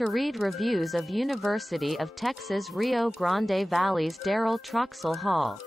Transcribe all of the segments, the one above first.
To read reviews of University of Texas Rio Grande Valley's Darrel Troxel Hall.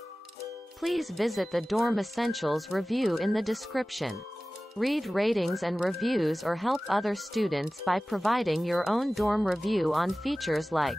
Please visit the Dorm Essentials review in the description. Read ratings and reviews or help other students by providing your own dorm review on features like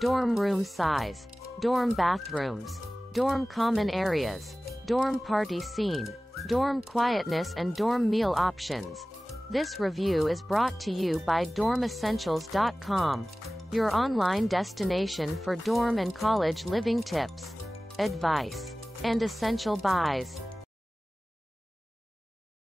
dorm room size, dorm bathrooms, dorm common areas, dorm party scene, dorm quietness and dorm meal options. This review is brought to you by dormessentials.com, your online destination for dorm and college living tips, advice, and essential buys.